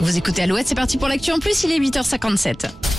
Vous écoutez Alouette, c'est parti pour l'actu en plus, il est 8h57.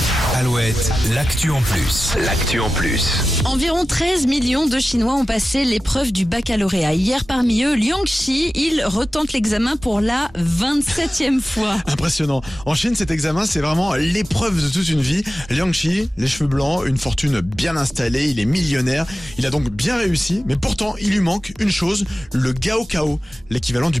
Alouette, l'actu en plus. L'actu en plus. Environ 13 millions de Chinois ont passé l'épreuve du baccalauréat. Hier, parmi eux, Liang Xi, il retente l'examen pour la 27e fois. Impressionnant. En Chine, cet examen, c'est vraiment l'épreuve de toute une vie. Liang Xi, les cheveux blancs, une fortune bien installée, il est millionnaire. Il a donc bien réussi, mais pourtant, il lui manque une chose, le Gaokao, l'équivalent du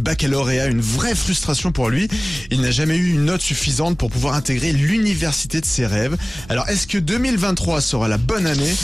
baccalauréat, une vraie frustration pour lui. Il n'a jamais eu une note suffisante pour pouvoir intégrer l'université de ses rêves. Alors, est-ce que 2023 sera la bonne année?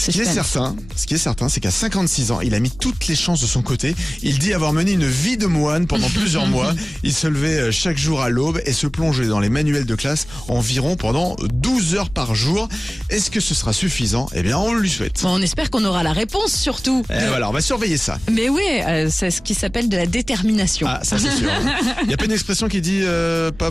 Ce qui est certain, ce qui est certain, c'est qu'à 56 ans, il a mis toutes les chances de son côté. Il dit avoir mené une vie de moine pendant plusieurs mois. Il se levait euh, chaque jour à l'aube et se plongeait dans les manuels de classe environ pendant 12 heures par jour. Est-ce que ce sera suffisant? Eh bien, on lui souhaite. Bon, on espère qu'on aura la réponse surtout. Eh, voilà, on va surveiller ça. Mais oui, euh, c'est ce qui s'appelle de la détermination. Ah, ça c'est sûr. Il n'y a pas une expression qui dit euh, pas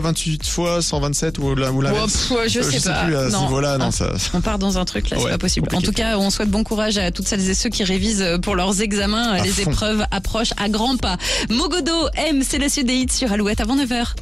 28 fois 127 ou, la, ou l'inverse Oh, pff, je sais pas. plus à Non. niveau-là, non, Ah, ça. On part dans un truc là, c'est pas possible. En tout cas, on souhaite bon courage à toutes celles et ceux qui révisent pour leurs examens. À Les fond. épreuves approchent à grands pas. Mogodo M, c'est la suite des hits sur Alouette avant 9h.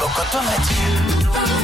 Bocoton là-dessus.